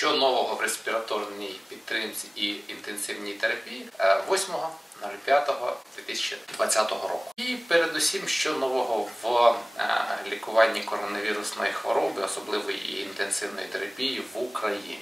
що нового в респіраторній підтримці і інтенсивній терапії е, 8.05.2020 року. І передусім, що нового в е, лікуванні коронавірусної хвороби, особливо її інтенсивної терапії в Україні.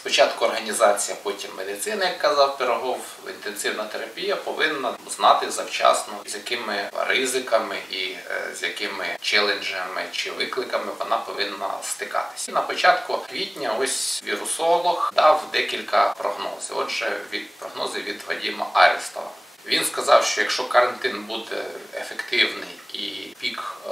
Спочатку організація, потім медицина, як казав Пирогов, інтенсивна терапія повинна знати завчасно, з якими ризиками і е, з якими челенджами чи викликами вона повинна стикатися. На початку квітня ось вірусолог дав декілька прогнозів. Отже, від прогнози від Вадима Арестова. Він сказав, що якщо карантин буде ефективний і пік е,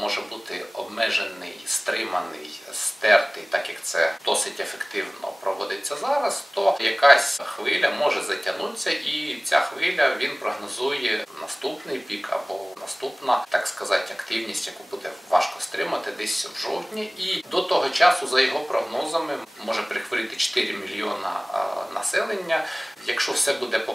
може бути обмежений, стриманий, стертий, так як це досить ефективно проводиться зараз, то якась хвиля може затягнутися, і ця хвиля він прогнозує наступний пік або наступна, так сказати, активність, яку буде важко стримати десь в жовтні. І до того часу, за його прогнозами, може прихворіти 4 мільйона е, населення. Якщо все буде по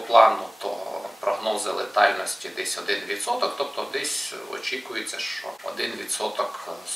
плану, то прогнози летальності десь 1%, тобто десь очікується, що 1%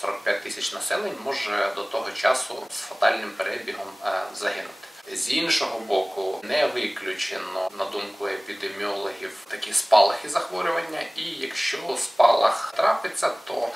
45 тисяч населень може до того часу з фатальним перебігом е, загинути. З іншого боку, не виключено, на думку епідеміологів, такі спалахи захворювання, і якщо спалах трапиться, то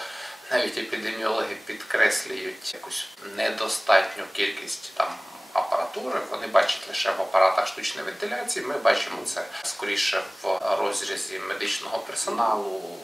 навіть епідеміологи підкреслюють якусь недостатню кількість там апаратури. Вони бачать лише в апаратах штучної вентиляції. Ми бачимо це скоріше в розрізі медичного персоналу.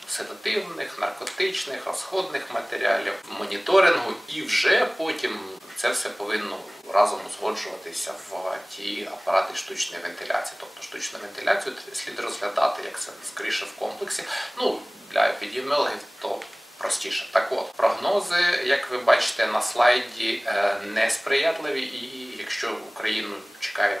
Седативних, наркотичних, розходних матеріалів, моніторингу, і вже потім це все повинно разом узгоджуватися в ті апарати штучної вентиляції. Тобто штучну вентиляцію слід розглядати як це скоріше в комплексі. Ну для епідеміологів то простіше. Так от прогнози, як ви бачите на слайді, е, несприятливі, і якщо Україну чекає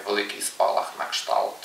великий спалах на кшталт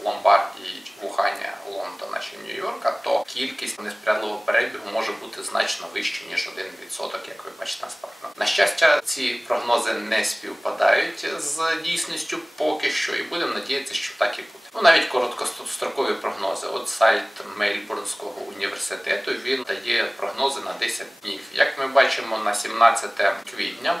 Ломбардії, Вухання, Лондона чи Нью-Йорка, то кількість несприятливого перебігу може бути значно вище ніж 1%, як ви бачите насправді. На щастя, ці прогнози не співпадають з дійсністю поки що, і будемо надіятися, що так і буде. Ну навіть короткострокові прогнози. От сайт Мельбурнського університету він дає прогнози на 10 днів. Як ми бачимо, на 17 квітня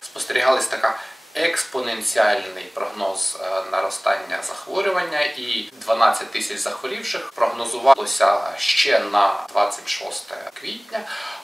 спостерігалась така. Експоненціальний прогноз е, наростання захворювання і 12 тисяч захворівших прогнозувалося ще на 26 квітня.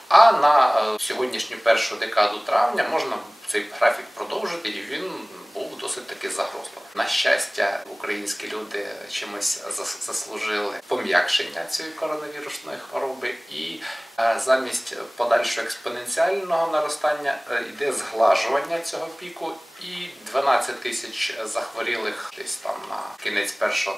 А на е, сьогоднішню першу декаду травня можна цей графік продовжити, і він був досить таки загрозливий. На щастя, українські люди чимось заслужили пом'якшення цієї коронавірусної хвороби, і е, замість подальшого експоненціального наростання йде зглажування цього піку. І 12 тисяч захворілих десь там на кінець першого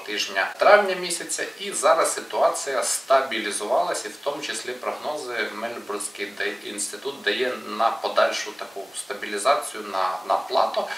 тижня травня місяця, і зараз ситуація стабілізувалася, в тому числі прогнози Мельбурнський інститут дає на подальшу таку стабілізацію на, на плато.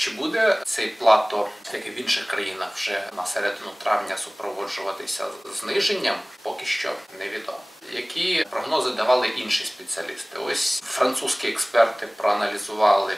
Чи буде цей плато, як і в інших країнах, вже на середину травня супроводжуватися зниженням, поки що невідомо. Які прогнози давали інші спеціалісти? Ось французькі експерти проаналізували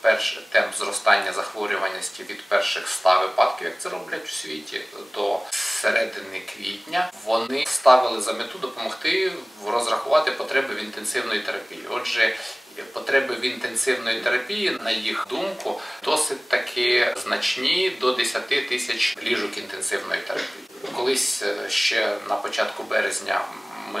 перший темп зростання захворюваності від перших 100 випадків, як це роблять у світі, до середини квітня. Вони ставили за мету допомогти розрахувати потреби в інтенсивної терапії. Отже, потреби в інтенсивної терапії, на їх думку, досить таки значні до 10 тисяч ліжок інтенсивної терапії. Колись ще на початку березня ми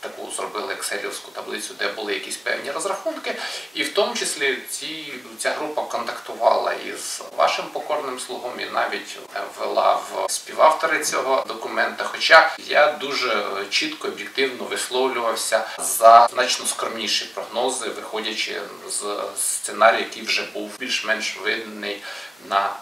таку зробили екселівську таблицю, де були якісь певні розрахунки, і в тому числі ці, ця група контактувала із вашим покорним слугом і навіть вела в співавтори цього документа. Хоча я дуже чітко об'єктивно висловлювався за значно скромніші прогнози, виходячи з сценарію, який вже був більш-менш видний на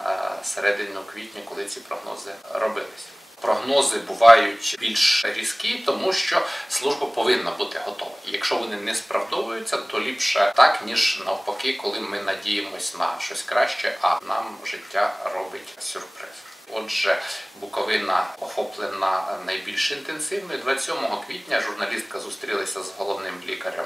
середину квітня, коли ці прогнози робилися. Прогнози бувають більш різкі, тому що служба повинна бути готова. І якщо вони не справдовуються, то ліпше так ніж навпаки, коли ми надіємось на щось краще, а нам життя робить сюрприз. Отже, Буковина охоплена найбільш інтенсивно. 27 квітня журналістка зустрілася з головним лікарем,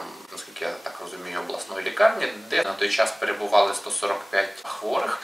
наскільки я так розумію, обласної лікарні, де на той час перебували 145 хворих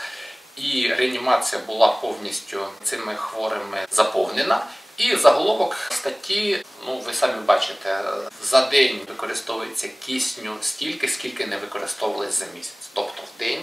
і реанімація була повністю цими хворими заповнена. І заголовок статті, ну ви самі бачите, за день використовується кисню стільки, скільки не використовувалось за місяць. Тобто в день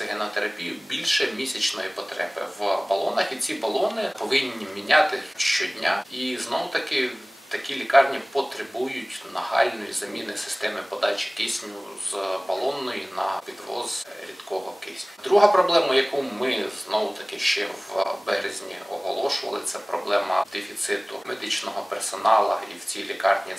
оксигенотерапію більше місячної потреби в балонах, і ці балони повинні міняти щодня. І знову таки такі лікарні потребують нагальної заміни системи подачі кисню з балонної на підвоз рідкого кисню. Друга проблема, яку ми знову таки ще в березні оголошували, це проблема дефіциту медичного персоналу. І в цій лікарні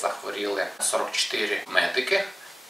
захворіли 44 медики.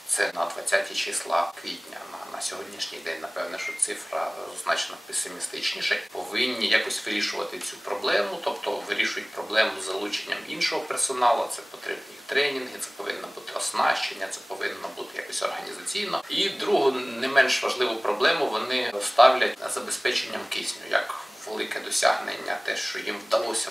Це на 20 числа квітня. На, на сьогоднішній день, напевне, що цифра значно песимістичніша. Повинні якось вирішувати цю проблему, тобто вирішують проблему з залученням іншого персоналу. Це потрібні тренінги, це повинно бути оснащення, це повинно бути якось організаційно. І другу не менш важливу проблему вони ставлять забезпеченням кисню. як Велике досягнення, те, що їм вдалося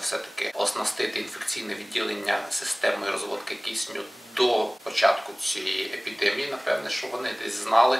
все-таки оснастити інфекційне відділення системою розводки кисню до початку цієї епідемії. Напевне, що вони десь знали.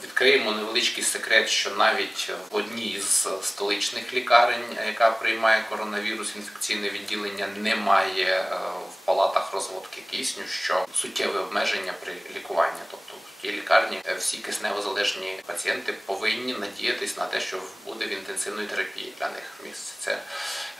Відкриємо невеличкий секрет, що навіть в одній з столичних лікарень, яка приймає коронавірус, інфекційне відділення, немає е, в палатах розводки кисню, що суттєве обмеження при лікуванні. Тобто в тій лікарні е, всі кисневозалежні пацієнти повинні надіятись на те, що буде в інтенсивної терапії для них місце. Це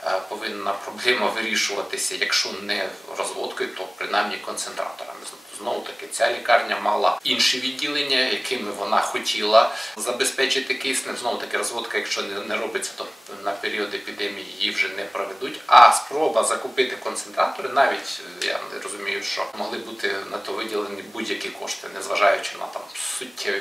е, повинна проблема вирішуватися, якщо не розводкою, то принаймні концентраторами. Знову таки, ця лікарня мала інші відділення, якими вона хотіла забезпечити киснем. Знову таки, розводка, якщо не робиться, то на період епідемії її вже не проведуть. А спроба закупити концентратори, навіть я не розумію, що могли бути на то виділені будь-які кошти, незважаючи на там суттєве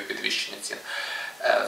підвищення цін.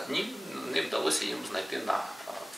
Ні, не вдалося їм знайти на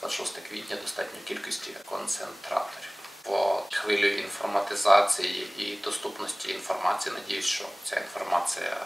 26 квітня достатньої кількості концентраторів по хвилю інформатизації і доступності інформації. Надіюсь, що ця інформація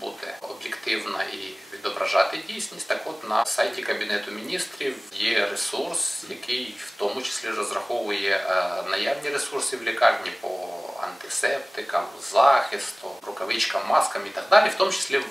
буде об'єктивна і відображати дійсність. Так от на сайті Кабінету міністрів є ресурс, який в тому числі розраховує е, наявні ресурси в лікарні по антисептикам, захисту, рукавичкам, маскам і так далі, в тому числі в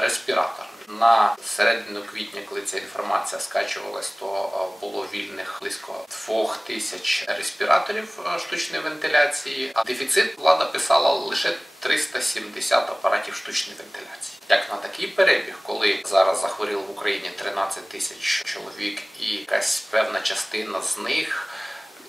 респіраторах. На середину квітня, коли ця інформація скачувалась, то е, було вільних близько двох тисяч респіраторів е, штучної вентиляції. А дефіцит влада писала лише 370 апаратів штучної вентиляції. Як на такий перебіг, коли зараз захворіло в Україні 13 тисяч чоловік, і якась певна частина з них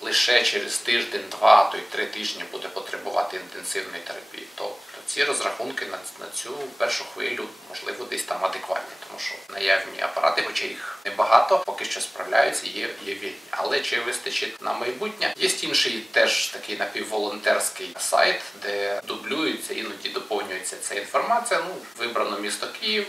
лише через тиждень-два, то й три тижні буде потребувати інтенсивної терапії, то ці розрахунки на, на цю першу хвилю можливо десь там адекватні, тому що наявні апарати, хоча їх небагато, поки що справляються, є є вільні. Але чи вистачить на майбутнє? Є інший теж такий напівволонтерський сайт, де дублюється, іноді доповнюється ця інформація. Ну вибрано місто Київ,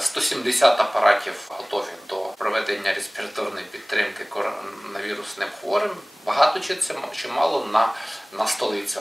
170 е, апаратів готові до проведення респіраторної підтримки коронавірусним хворим. Багато чи це чи мало на, на столицю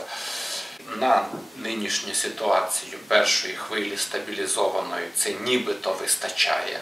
на нинішню ситуацію першої хвилі стабілізованої це нібито вистачає,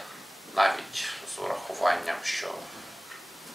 навіть з урахуванням, що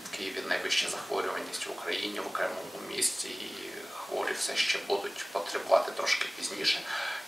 в Києві найвища захворюваність в Україні в окремому місці, і хворі все ще будуть потребувати трошки пізніше.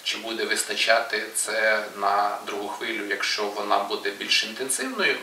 Чи буде вистачати це на другу хвилю, якщо вона буде більш інтенсивною?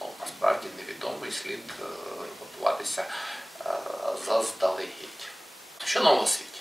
Ну, насправді невідомо і слід е, готуватися заздалегідь. Що нового світі?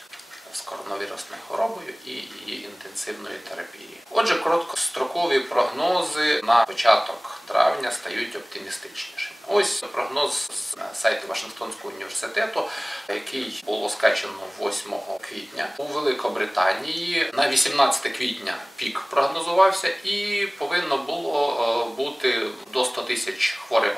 з коронавірусною хворобою і її інтенсивної терапії. Отже, короткострокові прогнози на початок травня стають оптимістичнішими. Ось прогноз з сайту Вашингтонського університету, який було скачано 8 квітня у Великобританії. На 18 квітня пік прогнозувався, і повинно було е, бути до 100 тисяч хворих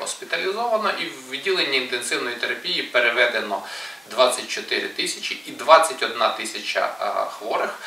госпіталізовано, і в відділенні інтенсивної терапії переведено 24 тисячі і 21 тисяча хворих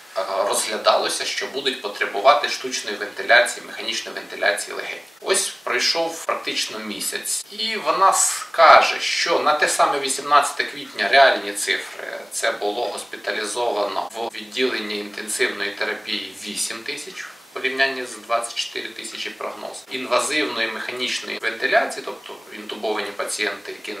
розглядалося, що будуть потребувати штучної вентиляції, механічної вентиляції легень. Ось пройшов практично місяць, і вона скаже, що на те саме 18 квітня реальні цифри це було госпіталізовано в відділенні інтенсивної терапії 8 тисяч порівнянні з 24 тисячі прогноз інвазивної механічної вентиляції, тобто інтубовані пацієнти, які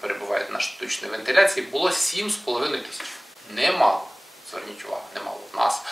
перебувають на штучній вентиляції, було 7,5 тисяч. Немало. Зверніть увагу, немало. У нас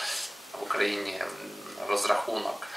в Україні розрахунок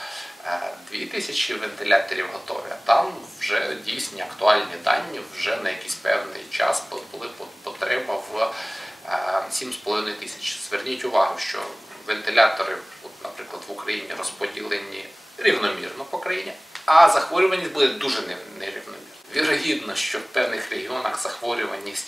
2 е, вентиляторів готові, а там вже дійсні актуальні дані, вже на якийсь певний час були потреба в 7,5 е, тисяч. Зверніть увагу, що вентилятори, наприклад, в Україні розподілені рівномірно по країні. а захворюваність буде дуже нерівномірна. Вірогідно, що в певних регіонах захворюваність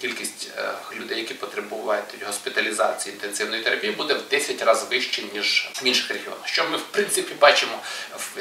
кількість е, людей, які потребують госпіталізації інтенсивної терапії, буде в 10 разів вище, ніж в інших регіонах. Що ми в принципі бачимо,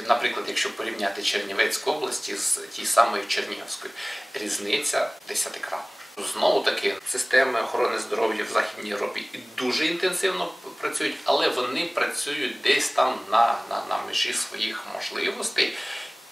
наприклад, якщо порівняти Чернівецьку область з тією самою Чернігівською, різниця десятикратна. Знову таки системи охорони здоров'я в Західній Європі і дуже інтенсивно працюють, але вони працюють десь там на, на, на межі своїх можливостей.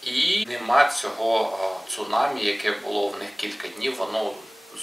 І нема цього цунамі, яке було в них кілька днів, воно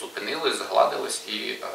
зупинилось, згладилось і е,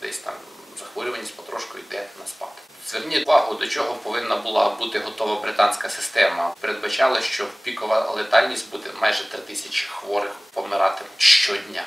десь там захворюваність потрошку йде на спад. Зверніть увагу, до чого повинна була бути готова британська система. Передбачали, що пікова летальність буде майже 3 тисячі хворих помирати щодня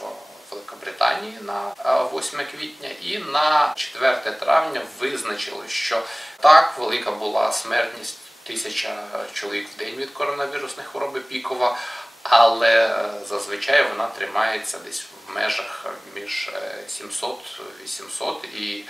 в Великобританії на 8 квітня, і на 4 травня визначили, що так велика була смертність тисяча чоловік в день від коронавірусної хвороби пікова, але зазвичай вона тримається десь в межах між 700-800 і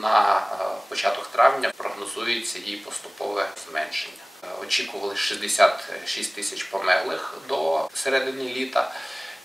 на початок травня прогнозується її поступове зменшення. Очікували 66 тисяч померлих до середини літа.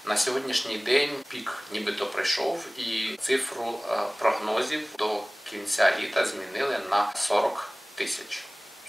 На сьогоднішній день пік нібито прийшов, і цифру прогнозів до кінця літа змінили на 40 тисяч.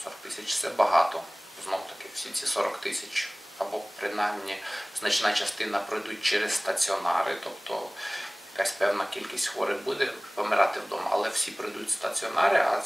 40 тисяч це багато. Знов таки, всі ці 40 тисяч або принаймні значна частина пройдуть через стаціонари, тобто якась певна кількість хворих буде помирати вдома, але всі пройдуть стаціонари, а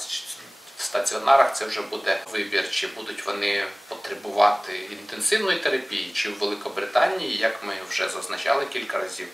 в стаціонарах це вже буде вибір, чи будуть вони потребувати інтенсивної терапії, чи в Великобританії, як ми вже зазначали кілька разів,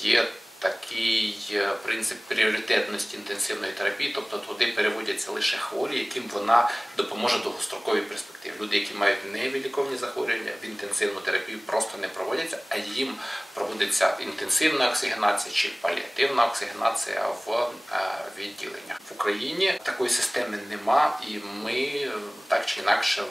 є такий е, принцип пріоритетності інтенсивної терапії, тобто туди переводяться лише хворі, яким вона допоможе довгостроковій перспективі. Люди, які мають невіліковні захворювання, в інтенсивну терапію просто не проводяться, а їм проводиться інтенсивна оксигенація чи паліативна оксигенація в е, відділеннях. В Україні такої системи нема, і ми так чи інакше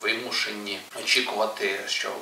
вимушені очікувати, що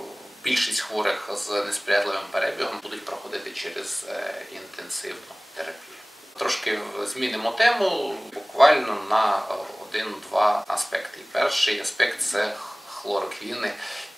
більшість хворих з несприятливим перебігом будуть проходити через е, інтенсивну терапію. Трошки змінимо тему буквально на один-два аспекти. Перший аспект це хлороквіни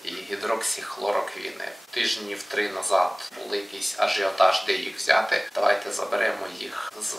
і гідроксихлороквіни. Тижнів три назад були якийсь ажіотаж, де їх взяти. Давайте заберемо їх з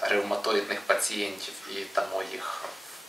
ревматоїдних пацієнтів і дамо їх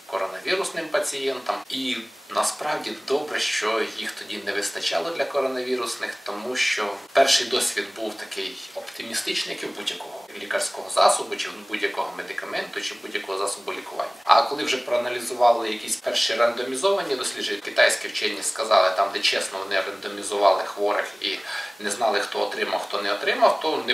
коронавірусним пацієнтам. І насправді добре, що їх тоді не вистачало для коронавірусних, тому що перший досвід був такий оптимістичний, як і будь-якого лікарського засобу, чи будь-якого медикаменту, чи будь-якого засобу лікування. А коли вже проаналізували якісь перші рандомізовані дослідження, китайські вчені сказали, там де чесно вони рандомізували хворих і не знали, хто отримав, хто не отримав, то не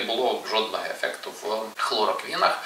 було жодного ефекту в хлороквінах.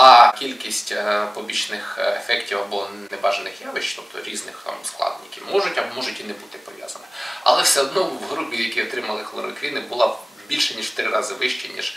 А кількість е, побічних ефектів або небажаних явищ, тобто різних там складників, можуть або можуть і не бути пов'язані. Але все одно в групі, які отримали хлороквіни, була більше ніж в три рази вище, ніж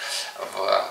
в е,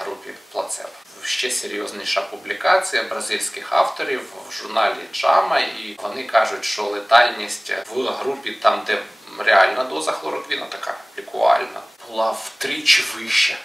групі плацебо. Ще серйозніша публікація бразильських авторів в журналі Джама, і вони кажуть, що летальність в групі, там, де реальна доза хлороквіну, така лікуальна, була втричі вища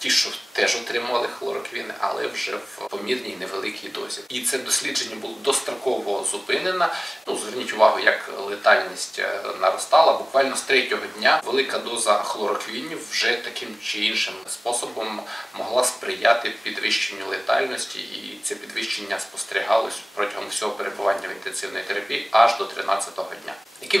ті, що теж отримували хлороквіни, але вже в помірній невеликій дозі. І це дослідження було достроково зупинено. Ну зверніть увагу, як летальність е, наростала. Буквально з третього дня велика доза хлороквінів вже таким чи іншим способом могла сприяти підвищенню летальності, і це підвищення спостерігалось протягом всього перебування в інтенсивній терапії аж до 13-го дня. Який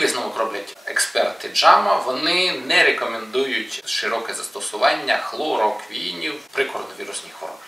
висновок роблять експерти Джама? Вони не рекомендують широке застосування хлороквінів при коронавірусній хворобі.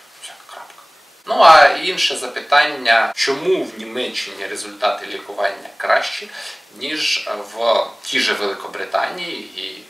Ну а інше запитання, чому в Німеччині результати лікування кращі, ніж в тій же Великобританії і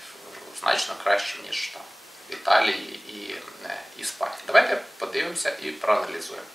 значно краще, ніж там в Італії і е, Іспанії. Давайте подивимося і проаналізуємо.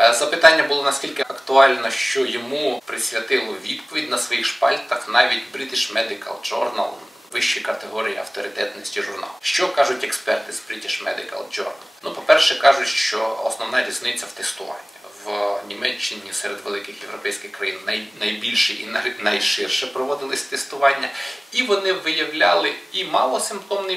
Е, запитання було наскільки актуально, що йому присвятило відповідь на своїх шпальтах навіть British Medical Journal, вищої категорії авторитетності журнал. Що кажуть експерти з British Medical Journal? Ну, по-перше, кажуть, що основна різниця в тестуванні. В Німеччині серед великих європейських країн найбільше і найширше проводились тестування, і вони виявляли і малосимптомний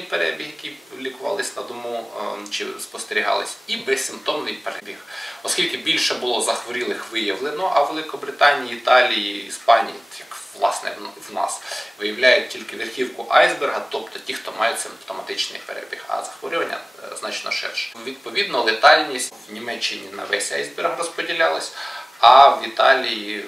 перебіг, який лікувались на дому ем, чи спостерігались, і безсимптомний перебіг, оскільки більше було захворілих виявлено, а в Великобританії, Італії, Іспанії, як власне в нас виявляють тільки верхівку айсберга, тобто ті, хто мають симптоматичний перебіг, а захворювання е, значно ширше. Відповідно, летальність в Німеччині на весь айсберг розподілялась. А в Італії,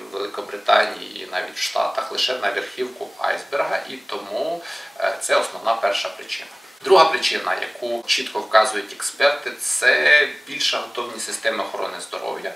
Великобританії і навіть в Штатах лише на верхівку айсберга, і тому е, це основна перша причина. Друга причина, яку чітко вказують експерти, це більша готовність системи охорони здоров'я.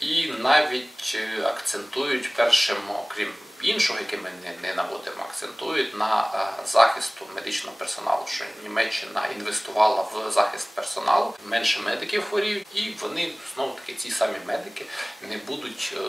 І навіть е, акцентують першим, окрім іншого, який ми не, наводимо, акцентують на е, захисту медичного персоналу, що Німеччина інвестувала в захист персоналу, менше медиків хворіють, і вони знову таки ці самі медики не будуть е,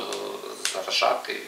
заражати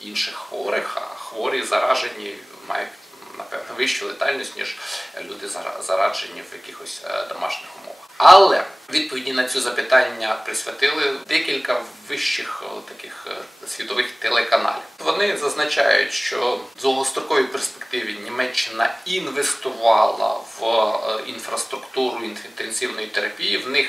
інших хворих, а хворі заражені мають напевно вищу летальність, ніж люди зараджені в якихось домашніх умовах. Але відповіді на цю запитання присвятили декілька вищих таких е, світових телеканалів. Вони зазначають, що в довгостроковій перспективі Німеччина інвестувала в е, інфраструктуру інтенсивної терапії. В них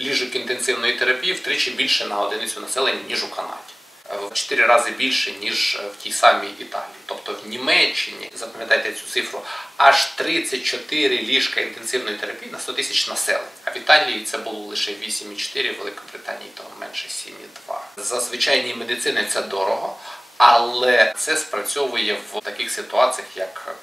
ліжок інтенсивної терапії втричі більше на одиницю населення ніж у Канаді в 4 рази більше, ніж в тій самій Італії. Тобто в Німеччині, запам'ятайте цю цифру, аж 34 ліжка інтенсивної терапії на 100 тисяч населення. А в Італії це було лише 8,4, в Великобританії то менше 7,2. За звичайній медицини це дорого. Але це спрацьовує в таких ситуаціях, як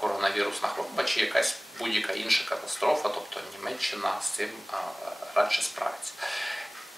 коронавірусна хвороба чи якась будь-яка інша катастрофа, тобто Німеччина з цим радше справиться.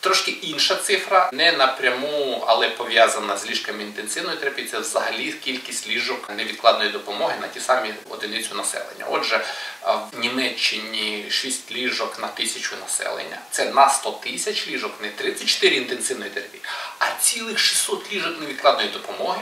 Трошки інша цифра, не напряму, але пов'язана з ліжками інтенсивної терапії, це взагалі кількість ліжок невідкладної допомоги на ті самі одиницю населення. Отже, в Німеччині 6 ліжок на тисячу населення. Це на 100 тисяч ліжок, не 34 інтенсивної терапії, а цілих 600 ліжок невідкладної допомоги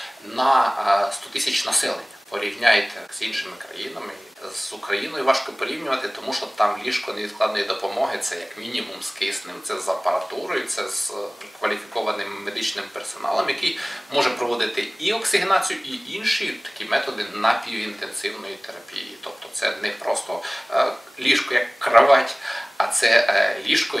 на 100 тисяч населення порівняйте з іншими країнами. З Україною важко порівнювати, тому що там ліжко невідкладної допомоги це як мінімум з киснем, це з апаратурою, це з кваліфікованим медичним персоналом, який може проводити і оксигенацію, і інші такі методи напівінтенсивної терапії. Тобто це не просто е, ліжко як кровать, а це е, ліжко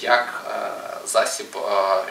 як е, засіб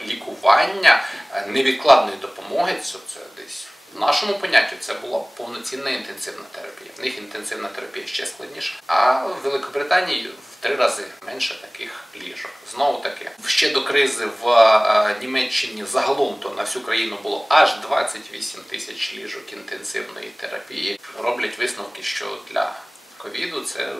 лікування невідкладної допомоги. Це десь. В нашому понятті це була повноцінна інтенсивна терапія. В них інтенсивна терапія ще складніша. А в Великобританії в три рази менше таких ліжок. Знову таки, ще до кризи в е, Німеччині загалом то на всю країну було аж 28 тисяч ліжок інтенсивної терапії. Роблять висновки, що для ковіду це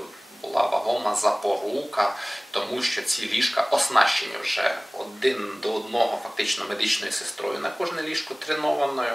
була вагома запорука, тому що ці ліжка оснащені вже один до одного, фактично медичною сестрою на кожне ліжко тренованою,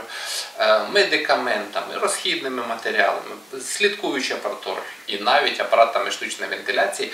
е, медикаментами, розхідними матеріалами, слідкуючи апаратур і навіть апаратами штучної вентиляції.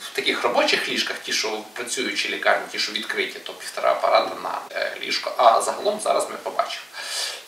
В таких робочих ліжках, ті, що працюючі лікарні, ті, що відкриті, то півтора апарата на е, ліжко. А загалом зараз ми побачимо.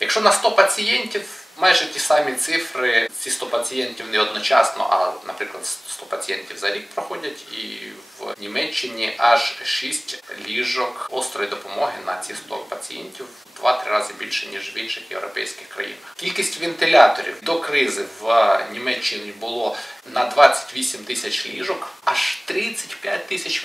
Якщо на 100 пацієнтів майже ті самі цифри, ці 100 пацієнтів не одночасно, а, наприклад, 100 пацієнтів за рік проходять, і в Німеччині аж 6 ліжок острої допомоги на ці 100 пацієнтів два-три рази більше, ніж в інших європейських країнах. Кількість вентиляторів до кризи в Німеччині було на 28 тисяч ліжок, аж 35 тисяч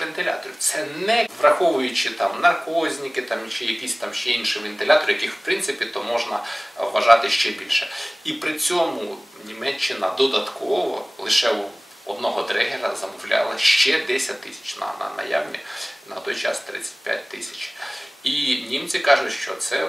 вентиляторів. Це не враховуючи там наркозники там чи якісь там ще інші вентилятори, яких в принципі то можна вважати ще більше. І при цьому Німеччина додатково лише у одного дрегера замовляла ще 10 тисяч на, на наявні, на той час 35 тисяч. І німці кажуть, що це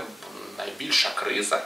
найбільша криза,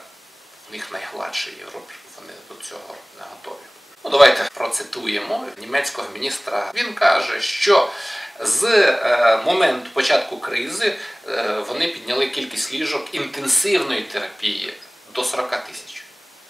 в них найгладша в Європі. Вони до цього не готові. Ну, Давайте процитуємо німецького міністра. Він каже, що з е, моменту початку кризи е, вони підняли кількість ліжок інтенсивної терапії до 40 тисяч.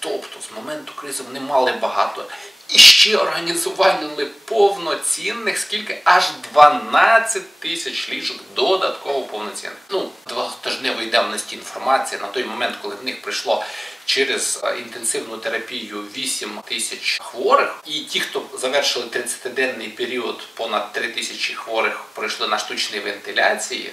Тобто з моменту кризи вони мали багато і ще організували повноцінних, скільки аж 12 тисяч ліжок додатково повноцінних. Ну, двотижневої давності інформації на той момент, коли в них прийшло через е, інтенсивну терапію 8 тисяч хворих, і ті, хто завершили 30-денний період, понад 3 тисячі хворих пройшли на штучній вентиляції.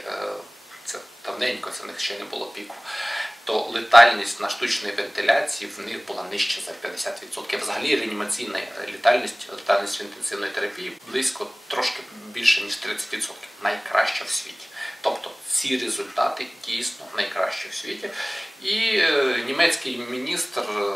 Е, це давненько, це в них ще не було піку то летальність на штучній вентиляції в них була нижче за 50%. Взагалі реанімаційна летальність, летальність в інтенсивної терапії близько трошки більше ніж 30%. Найкраща в світі. Тобто ці результати дійсно найкращі в світі. І е, німецький міністр е,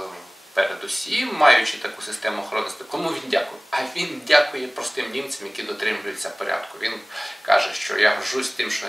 передусім, маючи таку систему охорони кому він дякує? А він дякує простим німцям, які дотримуються порядку. Він каже, що я горжусь тим, що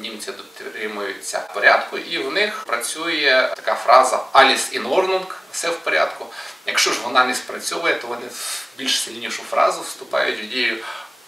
німці дотримуються порядку, і в них працює така фраза «Alles in Ordnung», все в порядку. Якщо ж вона не спрацьовує, то вони в більш сильнішу фразу вступають в дію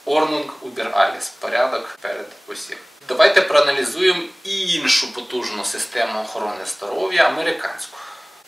Ordnung über alles – порядок перед усім. Давайте проаналізуємо іншу потужну систему охорони здоров'я американську.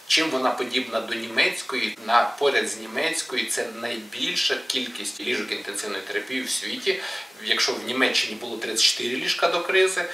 Чим вона подібна до німецької, на поряд з німецькою це найбільша кількість ліжок інтенсивної терапії в світі. Якщо в Німеччині було 34 ліжка до кризи,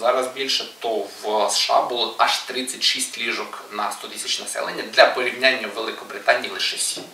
зараз більше, то в США було аж 36 ліжок на 100 тисяч населення. Для порівняння в Великобританії лише 7.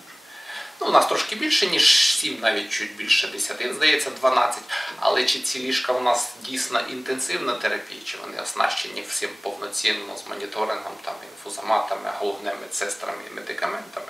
Ну, у нас трошки більше, ніж 7, навіть чуть більше 10, здається, 12. Але чи ці ліжка у нас дійсно інтенсивна терапія, чи вони оснащені всім повноцінно з моніторингом, там, інфузоматами, головними медсестрами і медикаментами?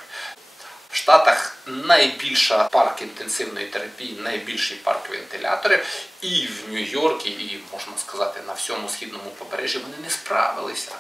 В Штатах найбільша парк інтенсивної терапії, найбільший парк вентиляторів, і в Нью-Йорку, і можна сказати, на всьому східному побережжі вони не справилися.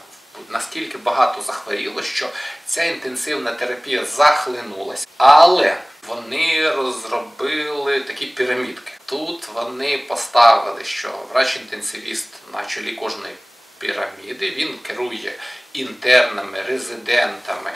Наскільки багато захворіло, що ця інтенсивна терапія захлинулася, але вони розробили такі пірамідки. Тут вони поставили, що врач-інтенсивіст на чолі кожної піраміди він керує інтернами, резидентами,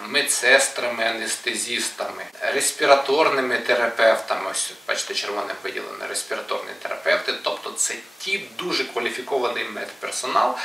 медсестрами, анестезістами, респіраторними терапевтами. Ось бачите, червоним виділено респіраторні терапевти. Тобто це ті дуже кваліфікований медперсонал,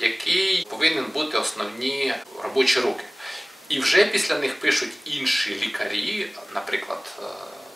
який повинен бути основні робочі руки. І вже після них пишуть інші лікарі, наприклад, е,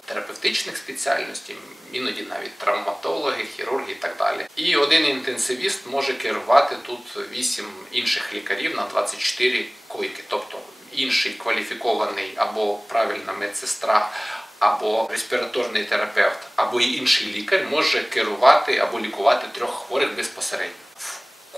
терапевтичних спеціальностей, іноді навіть травматологи, хірурги і так далі. І один інтенсивіст може керувати тут 8 інших лікарів на 24 койки, тобто інший кваліфікований або правильна медсестра. Або респіраторний терапевт, або інший лікар може керувати або лікувати трьох хворих безпосередньо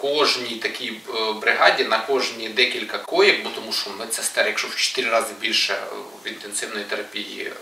кожній такій е, бригаді на кожні декілька коїк, бо тому що медсестер, якщо в 4 рази більше е, в інтенсивної терапії е,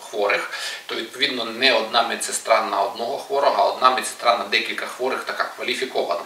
хворих, то відповідно не одна медсестра на одного хворого, а одна медсестра на декілька хворих така кваліфікована.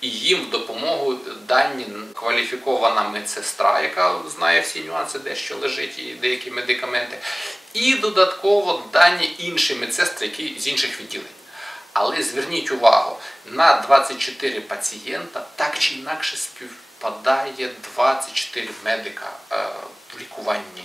І їм в допомогу дані кваліфікована медсестра, яка знає всі нюанси, де що лежить, і деякі медикаменти, і додатково дані інші медсестри, які з інших відділень. Але зверніть увагу, на 24 пацієнта так чи інакше співпадає 24 медика е, в лікуванні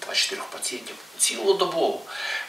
24 е, пацієнтів цілодобово.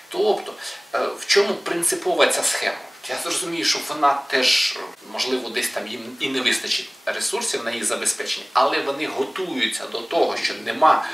Тобто, е, в чому принципова ця схема? Я зрозумію, що вона теж, можливо, десь там їм і не вистачить ресурсів на її забезпечення, але вони готуються до того, що нема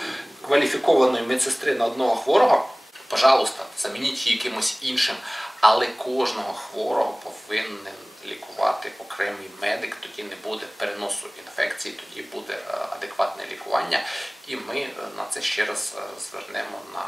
кваліфікованої медсестри на одного хворого. Пожалуйста, замініть її якимось іншим. Але кожного хворого повинен лікувати окремий медик, тоді не буде переносу інфекції, тоді буде е, адекватне лікування. І ми е, на це ще раз е, звернемо на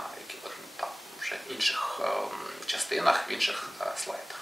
вже інших частинах, в інших слайдах.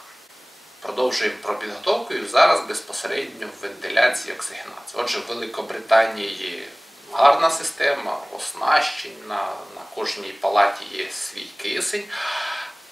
Продовжуємо про підготовку і зараз безпосередньо вентиляції оксигенації. Отже, в Великобританії гарна система, оснащена, на кожній палаті є свій кисень.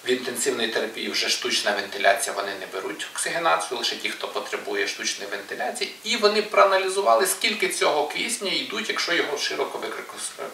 В інтенсивної терапії вже штучна вентиляція, вони не беруть оксигенацію, лише ті, хто потребує штучної вентиляції. І вони проаналізували, скільки цього кисня йдуть, якщо його широко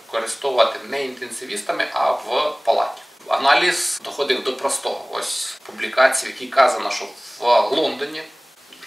використовувати не інтенсивістами, а в палаті. Аналіз доходив до простого. Ось публікації, в якій казано, що в Лондоні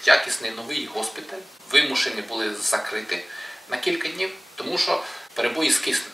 якісний новий госпіталь вимушені були закрити на кілька днів, тому що перебої з киснем.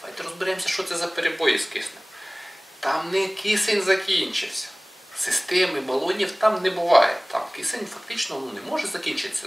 Давайте розберемося, що це за перебої з киснем. Там не кисень закінчився. Системи балонів там не буває. Там кисень фактично ну, не може закінчитися.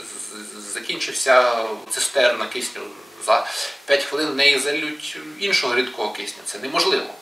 Закінчився цистерна кисню. За 5 хвилин в неї залють іншого рідкого кисню. Це неможливо.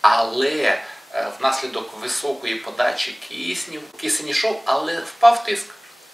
Але е, внаслідок високої подачі кисню, кисень йшов, але впав тиск.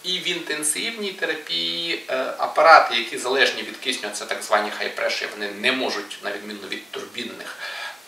І в інтенсивній терапії е, апарати, які залежні від кисню, це так звані хайпреші, вони не можуть, на відміну від турбінних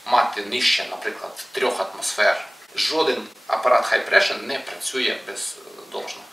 мати нижче, наприклад, трьох атмосфер. Жоден апарат High Pressure не працює без должного.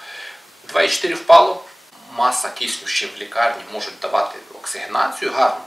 2,4 впало, маса кисню ще в лікарні можуть давати оксигенацію гарно,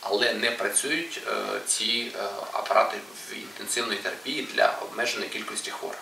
але не працюють е, ці е, апарати в інтенсивної терапії для обмеженої кількості хворих.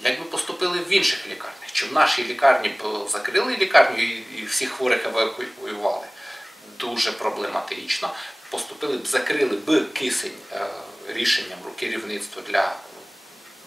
Як би поступили в інших лікарнях? Чи в нашій лікарні б закрили лікарню і всіх хворих евакуювали? Дуже проблематично. Поступили б, закрили б кисень е, рішенням керівництва для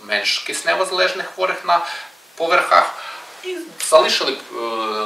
менш киснево залежних хворих на поверхах і залишили б е,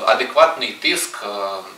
адекватний тиск е,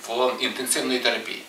в інтенсивної терапії.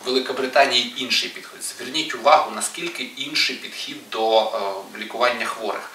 В Великобританії інший підхід. Зверніть увагу, наскільки інший підхід до лікування хворих.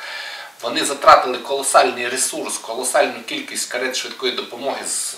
Вони затратили колосальний ресурс, колосальну кількість карет швидкої допомоги з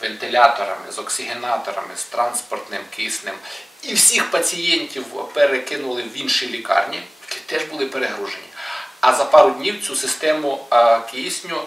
вентиляторами, з оксигенаторами, з транспортним киснем. І всіх пацієнтів перекинули в інші лікарні, які теж були перегружені. А за пару днів цю систему кисню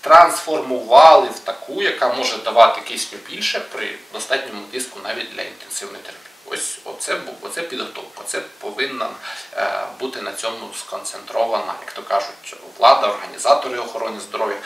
трансформували в таку, яка може давати кисню більше при достатньому тиску навіть для інтенсивної терапії. Ось оце, оце підготовка. Це повинна е, бути на цьому сконцентрована, як то кажуть, влада, організатори охорони здоров'я.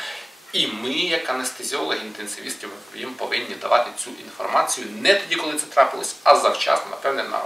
І ми, як анестезіологи, інтенсивісти, їм повинні давати цю інформацію не тоді, коли це трапилось, а завчасно, напевне, на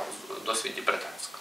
досвіді британського.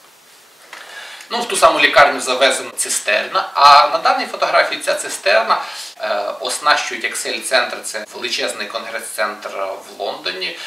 Ну, в ту саму лікарню завезена цистерна, а на даній фотографії ця цистерна е, оснащують Excel-центр, це величезний конгрес-центр в Лондоні.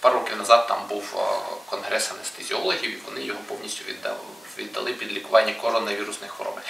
Пару років назад там був е, конгрес анестезіологів, і вони його повністю віддали, віддали під лікування коронавірусної хвороби.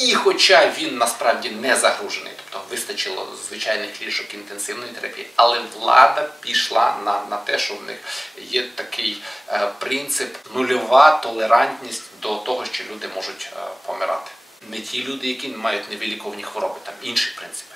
І хоча він насправді не загружений, тобто вистачило звичайних ліжок інтенсивної терапії, але влада пішла на на те, що в них є такий е, принцип нульова толерантність до того, що люди можуть е, помирати. Не ті люди, які мають невиліковні хвороби, там інші принципи,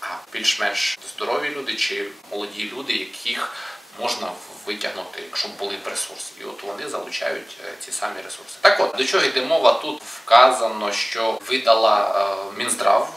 а більш-менш здорові люди чи молоді люди, яких можна витягнути, якщо були б ресурси. І от вони залучають е, ці самі ресурси. Так от, до чого йде мова? Тут вказано, що видала е, Мінздрав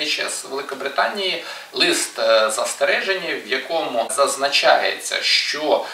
НХС Великобританії лист е, застереження, в якому зазначається, що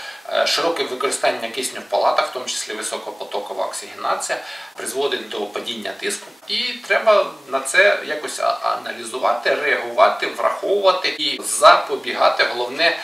Широке використання кисню в палатах, в тому числі високопотокова оксигенація, призводить до падіння тиску, і треба на це якось аналізувати, реагувати, враховувати і запобігати. Головне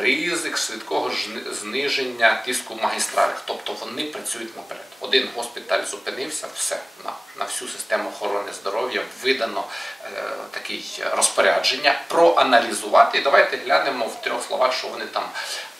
ризик швидкого зниження тиску в магістралях. Тобто вони працюють наперед. Один госпіталь зупинився, все на на всю систему охорони здоров'я видано е, таке розпорядження проаналізувати. І давайте глянемо в трьох словах, що вони там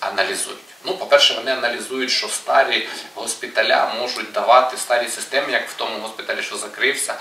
аналізують. Ну, по-перше, вони аналізують, що старі госпіталя можуть давати старі системи, як в тому госпіталі, що закрився,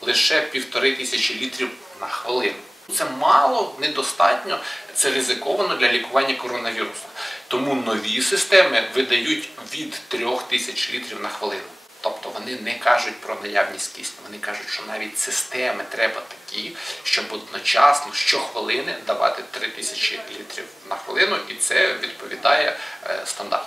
лише півтори тисячі літрів на хвилину. Це мало, недостатньо, це ризиковано для лікування коронавірусу. Тому нові системи видають від 3 тисяч літрів на хвилину. Тобто вони не кажуть про наявність кисню, вони кажуть, що навіть системи треба такі, щоб одночасно щохвилини давати 3 тисячі літрів на хвилину, і це відповідає е, стандарту.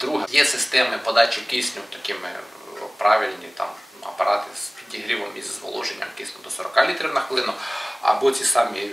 Друге, є системи подачі кисню такими е, правильні там апарати з підігрівом і зволоженням кисню до 40 літрів на хвилину, або ці самі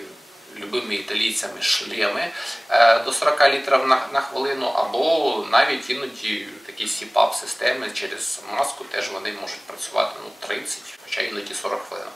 любими італійцями шлеми е, до 40 літрів на, хвилину, або навіть іноді такі сіпап системи через маску теж вони можуть працювати ну, 30, хоча іноді 40 хвилин.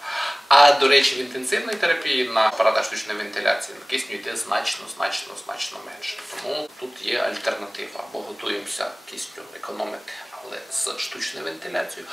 А до речі, в інтенсивній терапії на апаратах штучної вентиляції кисню йде значно, значно, значно менше. Тому тут є альтернатива. Або готуємося кисню економити, але з штучною вентиляцією,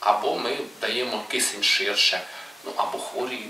або ми даємо кисень ширше, ну або хворі,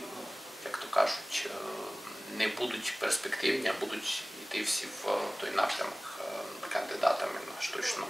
як то кажуть, е, не будуть перспективні, а будуть йти всі в той напрямок е, кандидатами на штучну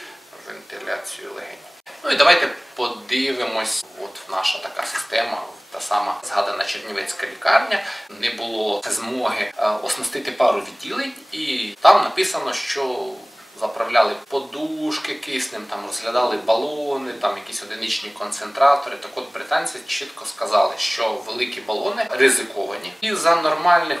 вентиляцію легень. Ну і давайте подивимось, от наша така система, та сама згадана Чернівецька лікарня, не було змоги е, оснастити пару відділень, і там написано, що заправляли подушки киснем, там розглядали балони, там якісь одиничні концентратори. Так от британці чітко сказали, що великі балони ризиковані, і за нормальних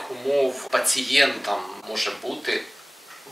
умов пацієнтам може бути.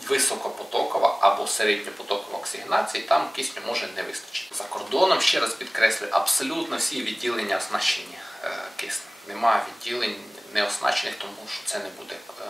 Високопотокова або середньопотокова оксигенація, і там кисню може не вистачити. За кордоном, ще раз підкреслюю, абсолютно всі відділення оснащені е, киснем. Немає відділень не оснащених, тому що це не буде е,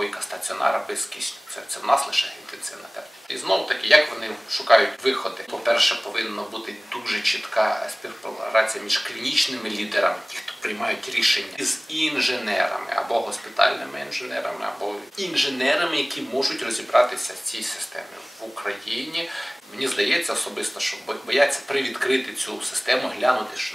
койка стаціонара без кисню. Це це в нас лише інтенсивна терапія. І знову таки, як вони шукають виходи, по-перше, повинна бути дуже чітка співпраця між клінічними лідерами, ті, хто приймають рішення, з інженерами або госпітальними інженерами, або інженерами, які можуть розібратися в цій системі в Україні. Мені здається особисто, що бояться привідкрити цю систему, глянути, що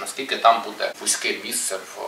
наскільки там буде вузьке місце в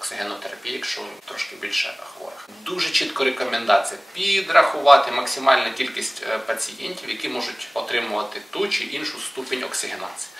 оксигенотерапії, якщо трошки більше хворих. Дуже чітко рекомендація підрахувати максимальну кількість е, пацієнтів, які можуть отримувати ту чи іншу ступінь оксигенації.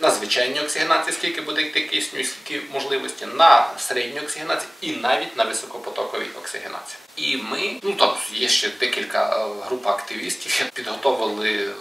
На звичайній оксигенації, скільки буде йти кисню, і скільки можливості, на середній оксигенації і навіть на високопотоковій оксигенації. І ми, ну там є ще декілька е, груп активістів, підготовили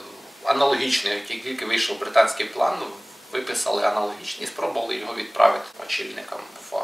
аналогічний, як тільки вийшов британський план, виписали аналогічний, спробували його відправити очільникам в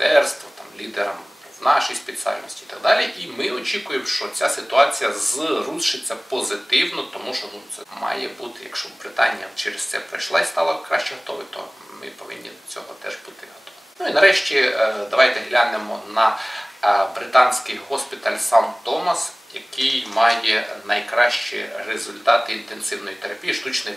міністерство, там лідерам в нашій спеціальності і так далі. І ми очікуємо, що ця ситуація зрушиться позитивно, тому що ну це має бути, якщо Британія через це пройшла і стала краще готовою, то ми повинні до цього теж бути готові. Ну і нарешті е, давайте глянемо на е, британський госпіталь Сан Томас, який має найкращі результати інтенсивної терапії, штучної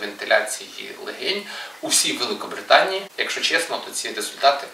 вентиляції легень у всій Великобританії. Якщо чесно, то ці результати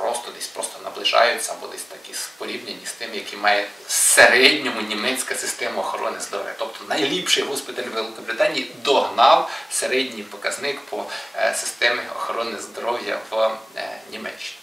просто десь просто наближаються або десь такі порівняні з тим, які має середньому німецька система охорони здоров'я. Тобто найліпший госпіталь Великобританії догнав середній показник по е, системі охорони здоров'я в е, Німеччині.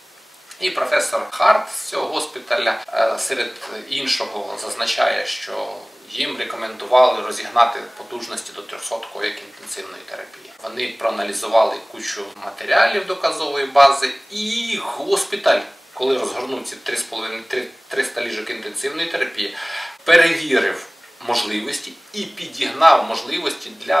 І професор Харт з цього госпіталя е, серед іншого зазначає, що їм рекомендували розігнати потужності до 300 коїк інтенсивної терапії. Вони проаналізували кучу матеріалів доказової бази, і госпіталь, коли розгорнув ці 3,5 300 ліжок інтенсивної терапії, перевірив можливості і підігнав можливості для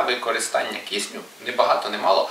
використання кисню не багато, не мало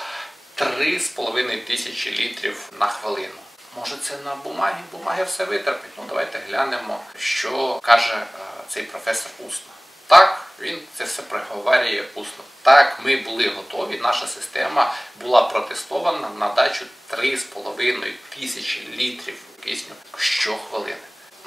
3,5 тисячі літрів на хвилину. Може, це на бумагі, бумаги все витерпить. Ну давайте глянемо, що каже е, цей професор усно. Так, він це все проговорює усно. Так, ми були готові, наша система була протестована на дачу 3,5 тисячі літрів кисню щохвилини.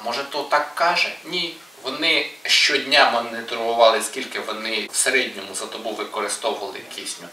Може, то так каже? Ні. Вони щодня моніторували, скільки вони в середньому за добу використовували кисню.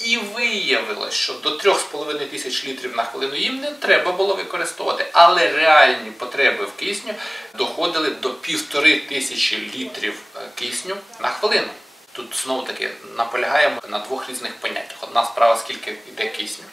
І виявилось, що до 3,5 тисяч літрів на хвилину їм не треба було використовувати, але реальні потреби в кисню доходили до півтори тисячі літрів е, кисню на хвилину. Тут знову таки наполягаємо на двох різних поняттях. Одна справа, скільки йде кисню,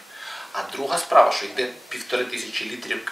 а друга справа, що йде півтори тисячі літрів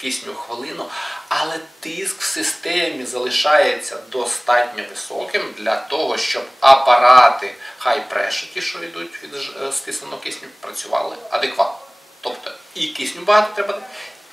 кисню хвилину, але тиск в системі залишається достатньо високим для того, щоб апарати high pressure, ті, що йдуть від е, стисаного кисню, працювали адекватно. Тобто і кисню багато треба,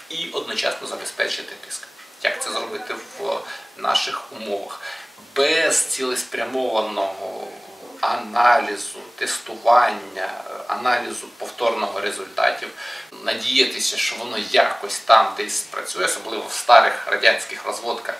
і одночасно забезпечити тиск. Як це зробити в наших умовах? Без цілеспрямованого аналізу, тестування, аналізу повторного результатів, надіятися, що воно якось там десь працює, особливо в старих радянських розводках,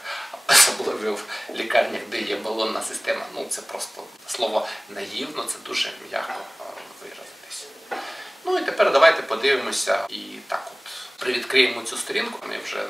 особливо в лікарнях, де є балонна система. Ну це просто слово наївно, це дуже м'яко виразитися. Ну і тепер давайте подивимося і так от привідкриємо цю сторінку. Ми вже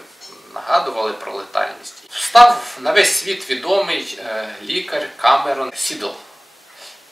нагадували про летальність. Став на весь світ відомий е, лікар Камерон Сідл.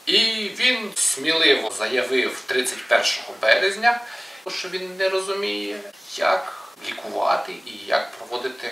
І він сміливо заявив 31 березня, що він не розуміє, як лікувати і як проводити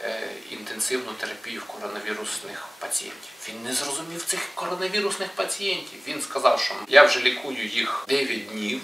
е, інтенсивну терапію в коронавірусних пацієнтів. Він не зрозумів цих коронавірусних пацієнтів. Він сказав, що я вже лікую їх 9 днів.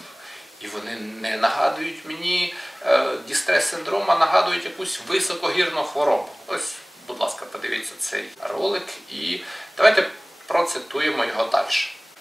І вони не нагадують мені е, дістрес-синдром, а нагадують якусь високогірну хворобу. Ось, будь ласка, подивіться цей ролик і давайте процитуємо його далі.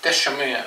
Те, що ми е,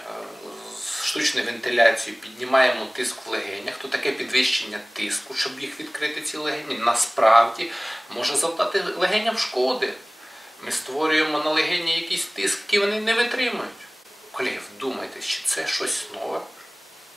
з штучною вентиляцією піднімаємо тиск в легенях, то таке підвищення тиску, щоб їх відкрити ці легені, насправді може завдати легеням шкоди. Ми створюємо на легені якийсь тиск, який вони не витримують. Колеги, вдумайтесь, чи це щось нове?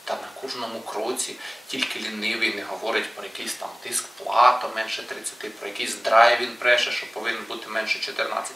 Та на кожному кроці тільки лінивий не говорить про якийсь там тиск плато менше 30, про якийсь драйвін преше, що повинен бути менше 14.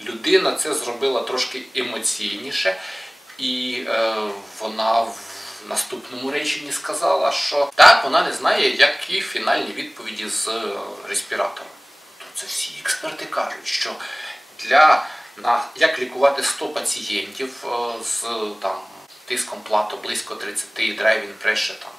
Людина це зробила трошки емоційніше, і е, вона в наступному реченні сказала, що так, вона не знає, які фінальні відповіді з респіратором. То це всі експерти кажуть, що для на як лікувати 100 пацієнтів е, з там тиском плато близько 30, драйвін преше там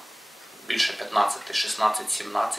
більше 15, 16, 17.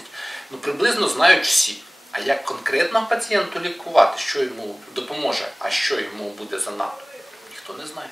Ну приблизно знають всі. А як конкретно пацієнту лікувати, що йому допоможе, а що йому буде занадто, ніхто не знає.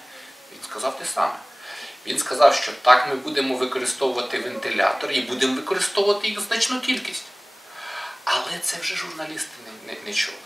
Він сказав те саме. Він сказав, що так ми будемо використовувати вентилятор і будемо використовувати їх значну кількість. Але це вже журналісти не, не, не чули.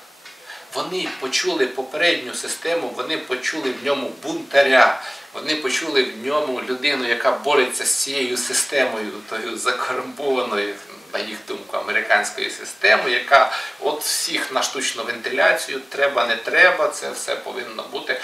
Вони почули попередню систему, вони почули в ньому бунтаря, вони почули в ньому людину, яка бореться з цією системою, тою закорумпованою, на їх думку, американською системою, яка от всіх на штучну вентиляцію, треба, не треба, це все повинно бути.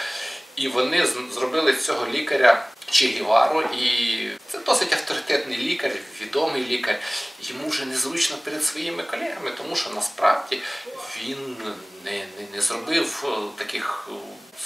І вони зробили цього лікаря Че Гівару, і це досить авторитетний лікар, відомий лікар. Йому вже незручно перед своїми колегами, тому що насправді він не, не, не зробив е, таких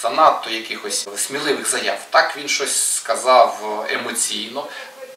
занадто якихось сміливих заяв. Так він щось сказав емоційно.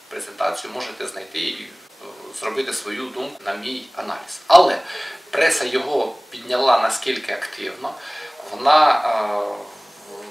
Презентацію можете знайти і е, зробити свою думку на мій аналіз. Але преса його підняла наскільки активно, вона е,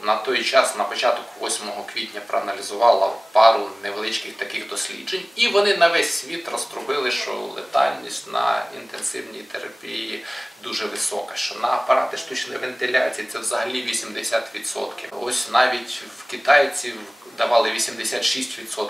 на той час, на початок 8 квітня, проаналізувала пару невеличких таких досліджень, і вони на весь світ розтрубили, що летальність на інтенсивній терапії дуже висока, що на апарати штучної вентиляції це взагалі 80%. Ось навіть в китайців давали 86%.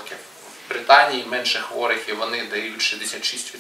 В Британії менше хворих і вони дають 66%.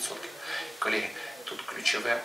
Колеги, тут ключове,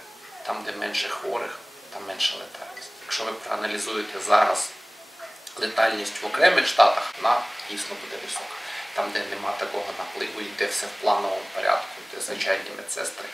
там, де менше хворих, там менша летальність. Якщо ви проаналізуєте зараз летальність в окремих штатах, вона дійсно буде висока. Там, де нема такого напливу, і де все в плановому порядку, де звичайні медсестри,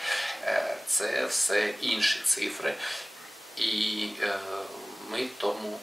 е, це все інші цифри. І е, ми тому,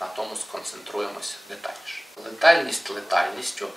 на тому сконцентруємося детальніше. Летальність летальністю,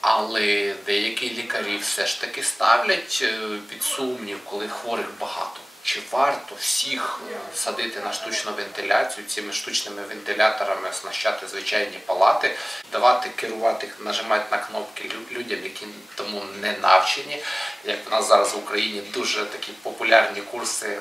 але деякі лікарі все ж таки ставлять е, під сумнів, коли хворих багато. Чи варто всіх е, садити на штучну вентиляцію, цими штучними вентиляторами оснащати звичайні палати, давати керувати, нажимати на кнопки людям, які тому не навчені. Як в нас зараз в Україні дуже такі популярні курси е,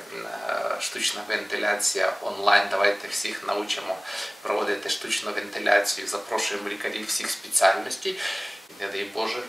штучна вентиляція онлайн. Давайте всіх научимо проводити штучну вентиляцію, запрошуємо лікарів всіх спеціальностей. Не дай Боже,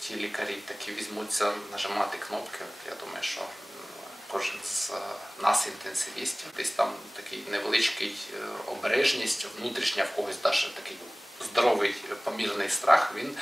ті лікарі такі візьмуться нажимати кнопки. Я думаю, що кожен з е, нас, інтенсивістів, десь там такий невеличкий е, обережність, внутрішня в когось навіть такий здоровий е, помірний страх, він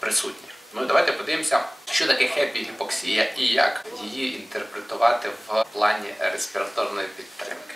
присутній. Ну і давайте подивимося, що таке happy гіпоксія і як її інтерпретувати в плані респіраторної підтримки.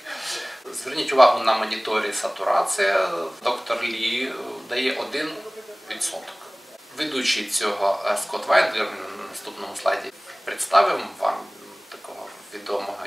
Зверніть увагу на моніторі сатурація. Доктор Лі дає 1%. Ведучий цього Скотт Вайнгарт на наступному слайді представив вам відомого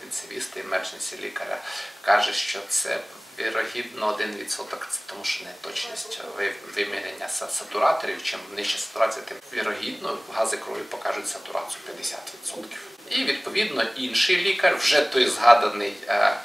інтенсивіста, емердженсі лікаря, каже, що це вірогідно 1%, це тому що неточність ви- виміряння сатураторів. Чим нижча сатурація, тим вірогідно гази крові покажуть сатурацію 50%. І відповідно інший лікар, вже той згаданий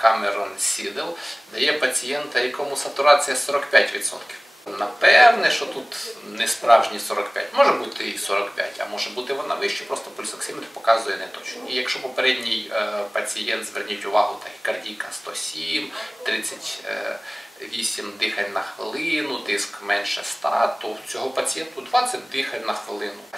Камерон Сідел, дає пацієнта, якому сатурація 45%. Напевне, що тут не справжні 45, може бути і 45, а може бути вона вище, просто пульсоксиметр показує не точно. І якщо попередній е, пацієнт, зверніть увагу, тахікардійка 107, 38 дихань на хвилину, тиск менше 100, то в цього пацієнту 20 дихань на хвилину, а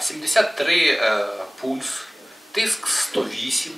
73 е, пульс, тиск 108.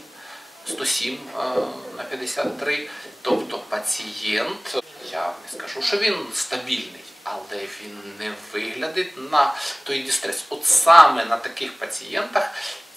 107 е, на 53. Тобто пацієнт, я не скажу, що він стабільний, але він не виглядить на той дистрес. От саме на таких пацієнтах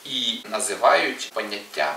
і називають поняття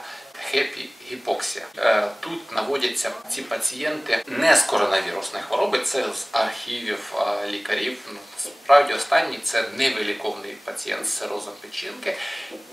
хепі гіпоксія. Е, Тут наводяться ці пацієнти не з коронавірусної хвороби, це з архівів е, лікарів. Ну, Справді останній це невиліковний пацієнт з цирозом печінки.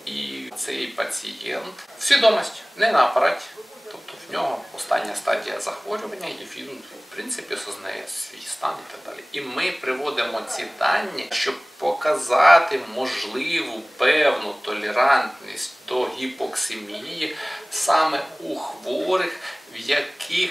І цей пацієнт в свідомості, не на апараті. Тобто в нього остання стадія захворювання, і він, в принципі, сознає свій стан і так далі. І ми приводимо ці дані, щоб показати можливу певну толерантність до гіпоксимії саме у хворих, в яких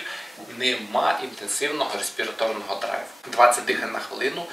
нема інтенсивного респіраторного драйву. 20 дихань на хвилину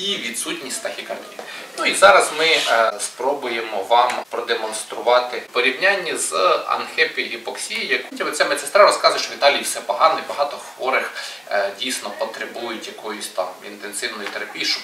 і відсутність тахікардії. Ну і зараз ми е, спробуємо вам продемонструвати порівняння з анхепі гіпоксією. яку Ця медсестра розказує, що в Італії все погано, багато хворих е, дійсно потребують якоїсь там інтенсивної терапії, щоб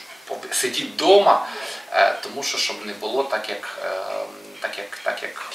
сидіти вдома, е, тому що щоб не було так, як, так, як, так, як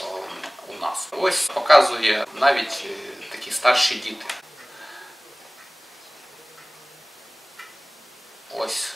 у нас. Ось показує навіть такі старші діти. Ось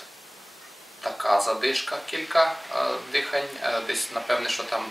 така задишка, кілька е, дихань, е, десь напевне, що там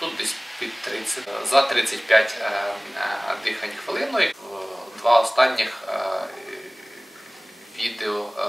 тут десь під 30 за 35 е, е, дихань хвилиною. Е, Два останніх е, відео е,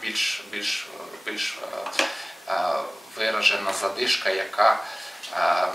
більш, більш, більш е, е, виражена задишка, яка е,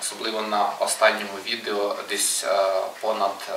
особливо на останньому відео десь е, понад е,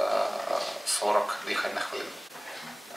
40 дихань на хвилину.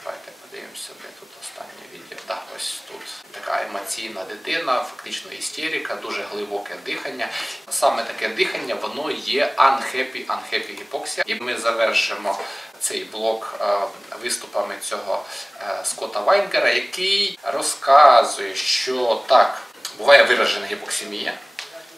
Давайте подивимося, де тут останнє відео. Да, ось тут така емоційна дитина, фактично істерика, дуже глибоке дихання. Саме таке дихання, воно є unhappy, unhappy гіпоксія. І ми завершимо цей блок е, виступами цього е, Скотта Вайнгера, який розказує, що так, буває виражена гіпоксимія,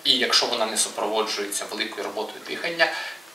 і якщо вона не супроводжується великою роботою дихання,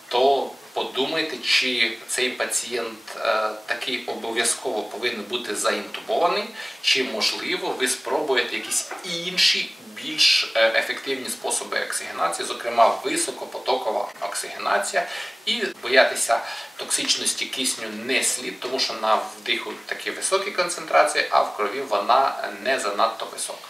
то подумайте, чи цей пацієнт е, такий обов'язково повинен бути заінтубований, чи можливо ви спробуєте якісь інші більш е, ефективні способи оксигенації, зокрема високопотокова оксигенація, і боятися токсичності кисню не слід, тому що на вдиху такі високі концентрації, а в крові вона не занадто висока.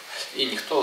І ніхто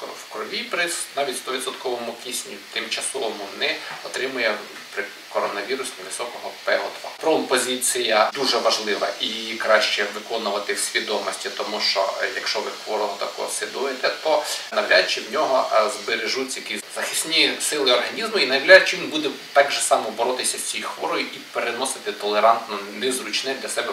в крові при навіть 100% кисню тимчасовому не отримує при коронавірусі високого ПО2. Промпозиція дуже важлива і її краще виконувати в свідомості, тому що е, якщо ви хворого такого сидуєте, то навряд чи в нього е, збережуться якісь захисні сили організму, і навряд чи він буде так же само боротися з цією хворою і переносити толерантно незручне для себе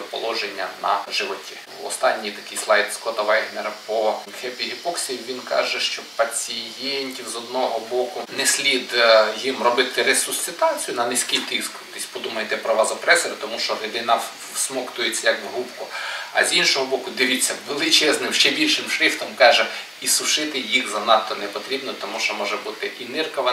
положення на животі. Останній такий слайд Скотта Вайнгарта по happy гіпоксії він каже, що пацієнтів з одного боку не слід е, їм робити ресусцитацію на низький тиск. Десь подумайте про вазопресори, тому що рідина всмоктується як в губку. А з іншого боку, дивіться, величезним, ще більшим шрифтом каже, і сушити їх занадто не потрібно, тому що може бути і ниркова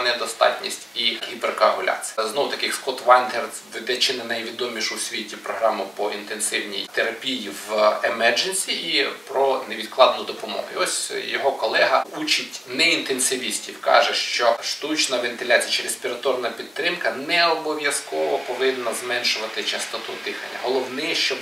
недостатність, і гіперкоагуляція. Знов таки Скотт Вайнгарт веде чи не найвідомішу у світі програму по інтенсивній терапії в Emergency і про невідкладну допомогу. І ось його колега учить неінтенсивістів, каже, що штучна вентиляція чи респіраторна підтримка не обов'язково повинна зменшувати частоту дихання. Головне, щоб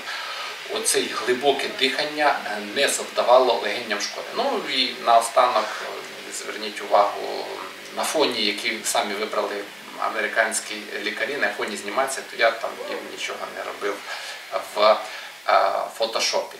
оце глибоке дихання не завдавало легеням шкоди. Ну і наостанок е, зверніть увагу на фоні, які самі вибрали американські лікарі, на фоні зніматися, то я там їм нічого не робив в е, фотошопі.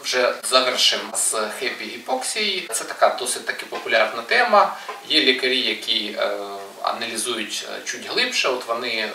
Вже завершимо з хепі гіпоксії. Це така досить таки популярна тема. Є лікарі, які е, аналізують е, чуть глибше. От вони е,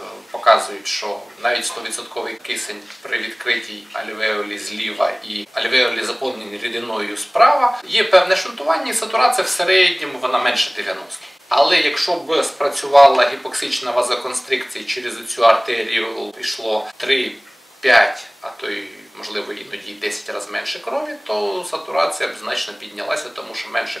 показують, що навіть 100% кисень при відкритій альвеолі зліва і альвеолі заповнені рідиною справа. Є певне шунтування, і сатурація в середньому вона менше 90. Але якщо б спрацювала гіпоксична вазоконстрикція через цю артерію пішло 3 5, а то й можливо іноді 10 разів менше крові, то сатурація б значно піднялася, тому що менше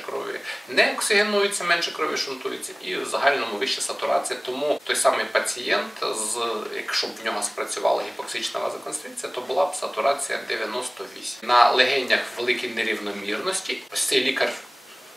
крові не оксигенується, менше крові шунтується, і в загальному вища сатурація. Тому той самий пацієнт, з якщо б в нього спрацювала гіпоксична вазоконстрикція, то була б сатурація 98. На легенях великій нерівномірності. Ось цей лікар.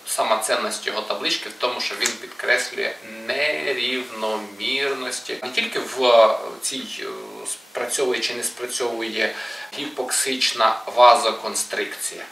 Сама цінність його таблички в тому, що він підкреслює нерівномірності не тільки в цій е, спрацьовує чи не спрацьовує гіпоксична вазоконстрикція,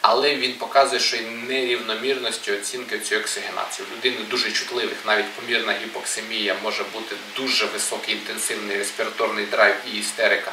але він показує, що і нерівномірності оцінки цієї оксигенації. У людини дуже чутливих, навіть помірна гіпоксимія може бути дуже високий інтенсивний респіраторний драйв і істерика,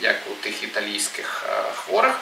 як у тих італійських е, хворих.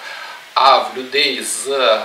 А в людей з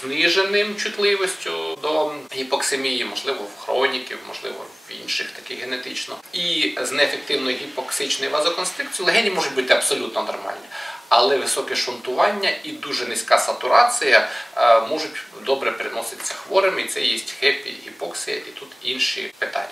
зниженим чутливістю до гіпоксимії, можливо, в хроніків, можливо, в інших таких генетично, і з неефективною гіпоксичною вазоконстрикцією легені можуть бути абсолютно нормальні. Але високе шунтування і дуже низька сатурація е, можуть добре приноситися хворим, і це є хепі, гіпоксія, і тут інші питання.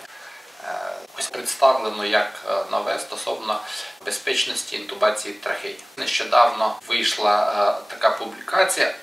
Е, Ось представлено як е, нове стосовно безпечності інтубації трахеї. Нещодавно вийшла е, така публікація,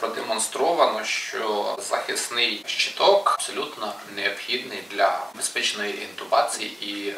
продемонстровано, що захисний щиток абсолютно необхідний для безпечної інтубації, і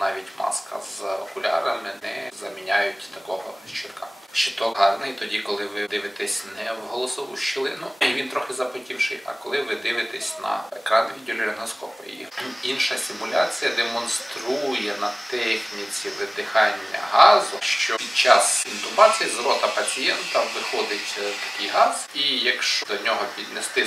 навіть маска з окулярами не заміняють такого щитка. Щиток гарний тоді, коли ви дивитесь не в голосову щілину, він трохи запотівший, а коли ви дивитесь на екран відеолінгоскопу. І інша симуляція демонструє на техніці видихання газу, що під час інтубації з рота пацієнта виходить е, такий газ, і якщо до нього піднести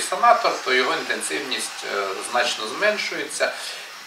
санатор, то його інтенсивність е, значно зменшується.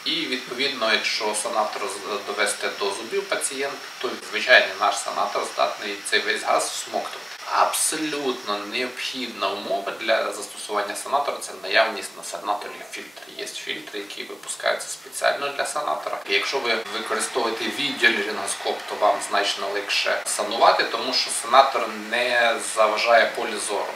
І відповідно, якщо санатор довести до зубів пацієнта, то звичайний наш санатор здатний цей весь газ всмоктувати. Абсолютно необхідна умова для застосування санатора це наявність на санаторі фільтрів. Є фільтри, які випускаються спеціально для санатора. Якщо ви використовуєте відеолінгоскоп, то вам значно легше санувати, тому що санатор не заважає полі зору.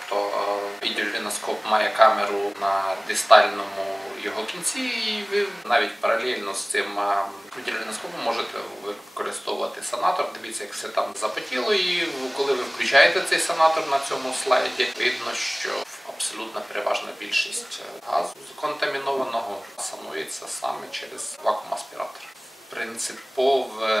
Тобто е, відеолінгоскоп має камеру на дистальному його кінці, і ви навіть паралельно з цим е, відеолінгоскопом можете використовувати санатор. Дивіться, як все там запотіло, і коли ви включаєте цей санатор на цьому слайді, видно, що абсолютно переважна більшість е, газу контамінованого санується саме через вакуум-аспіратор. Принципове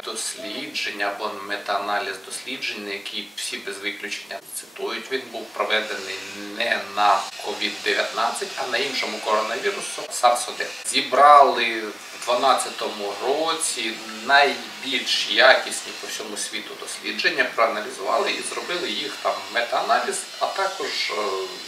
дослідження або метааналіз досліджень, які всі без виключення цитують, він був проведений не на COVID-19, а на іншому коронавірусу SARS-1. Зібрали в 2012 році найбільш якісні по всьому світу дослідження, проаналізували і зробили їх там метааналіз, а також е,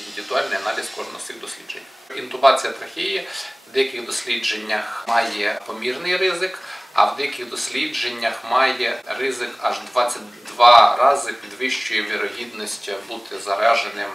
індивідуальний аналіз кожного з цих досліджень. Інтубація трахеї в деяких дослідженнях має помірний ризик, а в деяких дослідженнях має ризик аж 22 рази підвищує вірогідність бути зараженим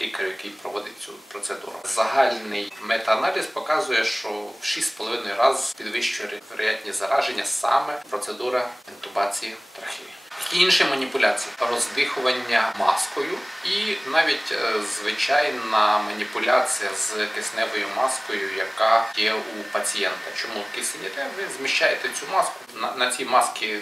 лікарю, який проводить цю процедуру. Загальний метааналіз показує, що в 6,5 разів підвищує вероятність зараження саме процедура інтубації трахеї. Інші маніпуляції? Роздихування маскою і навіть е, звичайна маніпуляція з кисневою маскою, яка є у пацієнта. Чому кисень іде? Ви зміщаєте цю маску. На, на цій масці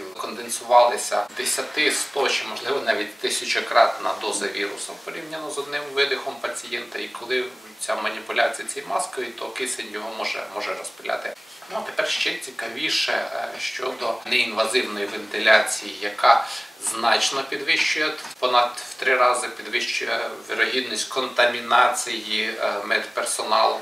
конденсувалися 10, 100 чи можливо навіть тисячократна доза вірусу порівняно з одним видихом пацієнта. І коли ця маніпуляція цією маскою, то кисень його може, може розпиляти. Ну, а тепер ще цікавіше е, щодо неінвазивної вентиляції, яка значно підвищує понад в три рази підвищує вірогідність контамінації е, медперсоналу.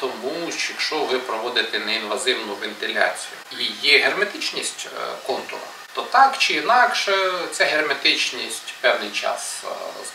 Тому що якщо ви проводите неінвазивну вентиляцію і є герметичність е, контура, то так чи інакше ця герметичність певний час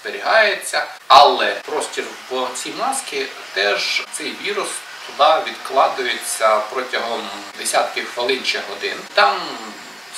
зберігається, але простір в цій масці теж цей вірус туди відкладується протягом десятків хвилин чи годин. Там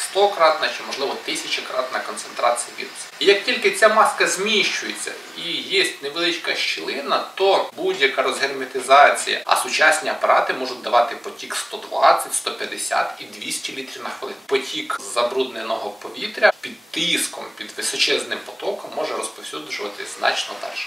стократна чи можливо тисячократна концентрація вірусу. І як тільки ця маска зміщується і є невеличка щілина, то будь-яка розгерметизація, а сучасні апарати можуть давати потік 120, 150 і 200 літрів на хвилину. Потік забрудненого повітря під тиском, під височезним потоком може розповсюджуватись значно далі.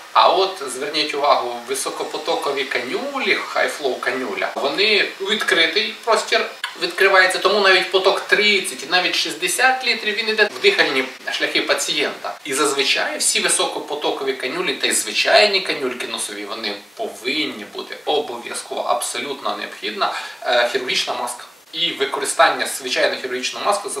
А от зверніть увагу, високопотокові канюлі, high-flow канюля, вони відкритий простір відкривається, тому навіть поток 30 і навіть 60 літрів він йде в дихальні шляхи пацієнта. І зазвичай всі високопотокові канюлі та й звичайні канюльки носові, вони повинні бути обов'язково абсолютно необхідна е, хірургічна маска. І використання звичайної хірургічної маски, за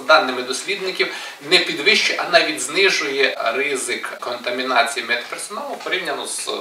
даними дослідників, не підвищує, а навіть знижує ризик контамінації медперсоналу порівняно з е,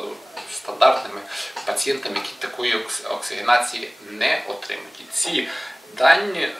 стандартними пацієнтами, які такої оксигенації не отримують. І ці дані е,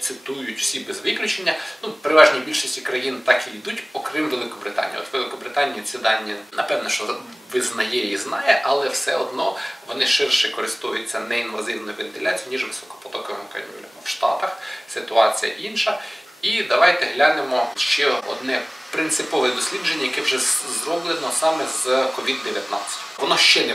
цитують всі без виключення. Ну, переважній більшості країн так і йдуть, окрім Великобританії. От Великобританія ці дані, напевно, що визнає і знає, але все одно вони ширше користуються неінвазивною вентиляцією, ніж високопотоковими канюлями. В Штатах ситуація інша. І давайте глянемо ще одне принципове дослідження, яке вже зроблено саме з COVID-19. Воно ще не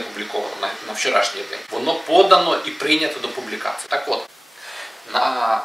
публіковано на, на вчорашній день. Воно подано і прийнято до публікації. Так от, на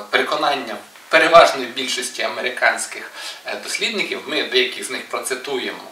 е, переконання переважної більшості американських е, дослідників, ми деяких з них процитуємо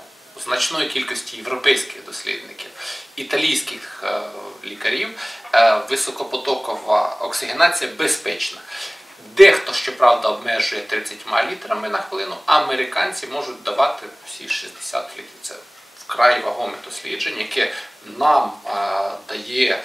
значної кількості європейських дослідників, італійських е, лікарів, е, високопотокова оксигенація безпечна. Дехто, щоправда, обмежує 30 літрами на хвилину, а американці можуть давати всі 60 літрів. Це вкрай вагоме дослідження, яке нам е, дає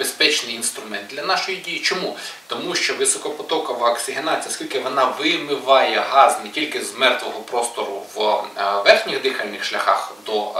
безпечний інструмент для нашої дії. Чому? Тому що високопотокова оксигенація, оскільки вона вимиває газ не тільки з мертвого простору в е, верхніх дихальних шляхах до е,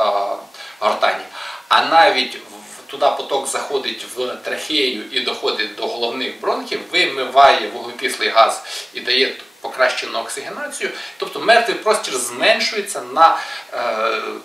гортані, а навіть туди поток заходить в трахею і доходить до головних бронхів, вимиває вуглекислий газ і дає покращену оксигенацію. Тобто мертвий простір зменшується на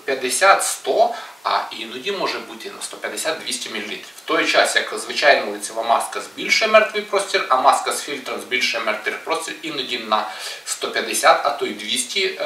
50-100, а іноді може бути на 150-200 мл. В той час, як звичайна лицева маска збільшує мертвий простір, а маска з фільтром збільшує мертвий простір іноді на 150, а то й 200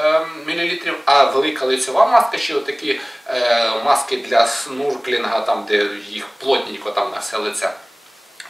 мл. А велика лицева маска, ще отакі е, маски для снурклінга, там де їх плотненько там на все лице,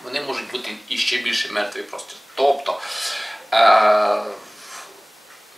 вони можуть бути і ще більше мертвий простір. Тобто е,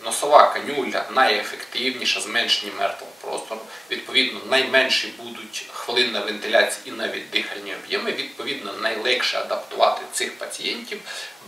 носова канюля найефективніша зменшення мертвого простору. Відповідно, найменші будуть хвилинна вентиляція і навіть дихальні об'єми. Відповідно, найлегше адаптувати цих пацієнтів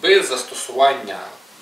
без застосування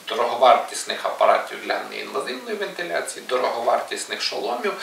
дороговартісних апаратів для неінвазивної вентиляції, дороговартісних шоломів,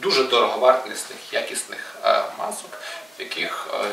дуже дороговартісних якісних е, масок, в яких е,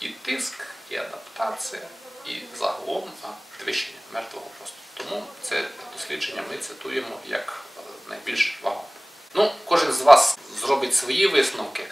і тиск, і адаптація, і загалом підвищення мертвого простору. Тому це дослідження ми цитуємо як е, найбільш вагоме. Ну, кожен з вас зробить свої висновки.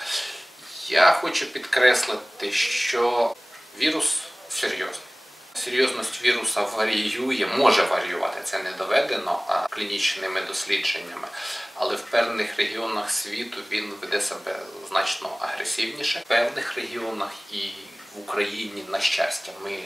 Я хочу підкреслити, що вірус серйозний. Серйозність віруса варіює, може варіювати, це не доведено клінічними дослідженнями, але в певних регіонах світу він веде себе значно агресивніше. В певних регіонах і в Україні, на щастя, ми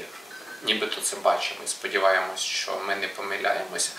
нібито це бачимо і сподіваємось, що ми не помиляємося,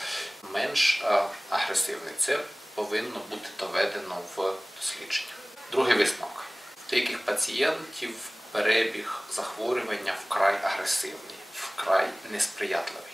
менш агресивний. Це повинно бути доведено в дослідженнях. Другий висновок. У деяких пацієнтів перебіг захворювання вкрай агресивний, вкрай несприятливий.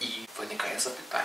І виникає запитання,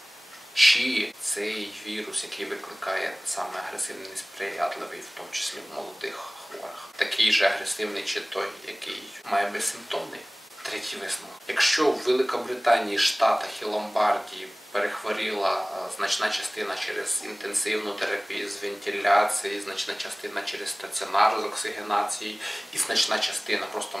чи цей вірус, який викликає саме агресивний несприятливий, в тому числі в молодих хворих, такий же агресивний, чи той, який має безсимптомний? Третій висновок. Якщо в Великобританії, Штатах і Ломбардії перехворіла значна частина через інтенсивну терапію з вентиляції, значна частина через стаціонар з оксигенації, і значна частина, просто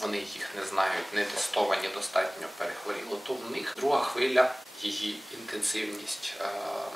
вони їх не знають, не тестовані достатньо перехворіло, то в них друга хвиля, її інтенсивність,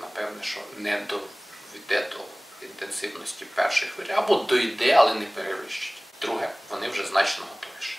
напевне, що не доведе до інтенсивності першої хвилі, або дойде, але не перевищить. Друге, вони вже значно готовіші.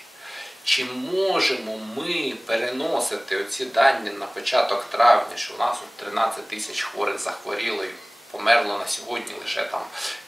Чи можемо ми переносити оці дані на початок травня, що у нас 13 тисяч хворих захворіло і померло на сьогодні лише там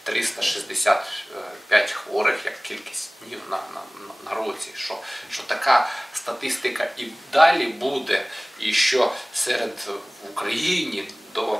365 хворих, як кількість днів на на, на році, що, що така статистика і далі буде, і що серед в Україні до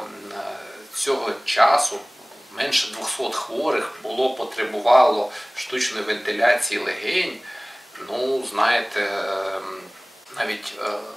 цього часу менше 200 хворих було потребувало штучної вентиляції легень. Ну, знаєте, навіть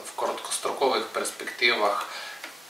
в короткострокових перспективах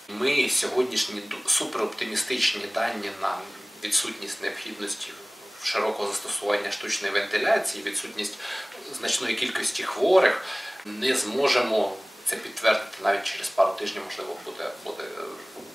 ми сьогоднішні супероптимістичні дані на відсутність необхідності широкого застосування штучної вентиляції, відсутність значної кількості хворих, не зможемо це підтвердити навіть через пару тижнів, можливо, буде, буде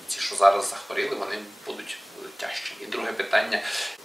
ті, що зараз захворіли, вони будуть тяжчі. І друге питання,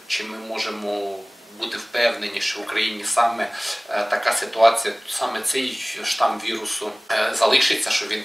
чи ми можемо бути впевнені, що в Україні саме така ситуація, саме цей штам вірусу залишиться, що він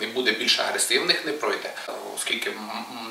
не буде більш агресивних, не пройде, оскільки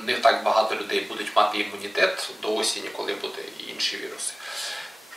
не так багато людей будуть мати імунітет до осені, коли буде і інші віруси.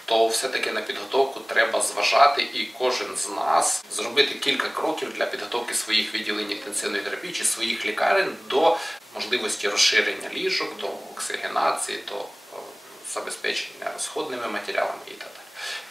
То все-таки на підготовку треба зважати, і кожен з нас зробити кілька кроків для підготовки своїх відділень інтенсивної терапії чи своїх лікарень до можливості розширення ліжок, до оксигенації, до забезпечення розходними матеріалами і так далі.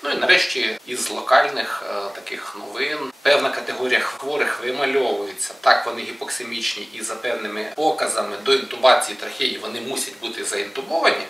Ну і нарешті із локальних е, таких новин певна категорія хворих вимальовується. Так, вони гіпоксимічні і за певними показами до інтубації трахеї вони мусять бути заінтубовані.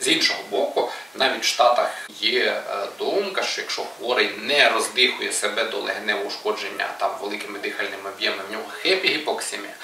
З іншого боку, навіть в Штатах є думка, що якщо хворий не роздихує себе до легеневого ушкодження там великими дихальними об'ємами, в нього хепігіпоксимія,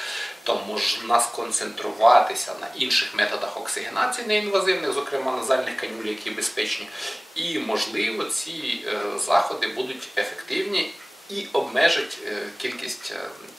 то можна сконцентруватися на інших методах оксигенації неінвазивних, зокрема назальних канюль, які безпечні. І, можливо, ці заходи будуть ефективні і обмежать кількість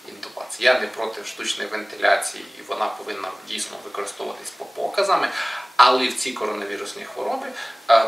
інтубацій. Я не проти штучної вентиляції, і вона повинна дійсно використовуватись по показами, але в цій коронавірусній хворобі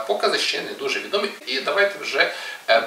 покази ще не дуже відомі. І давайте вже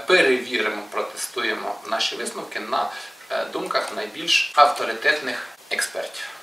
перевіримо, протестуємо наші висновки на думках найбільш авторитетних experto.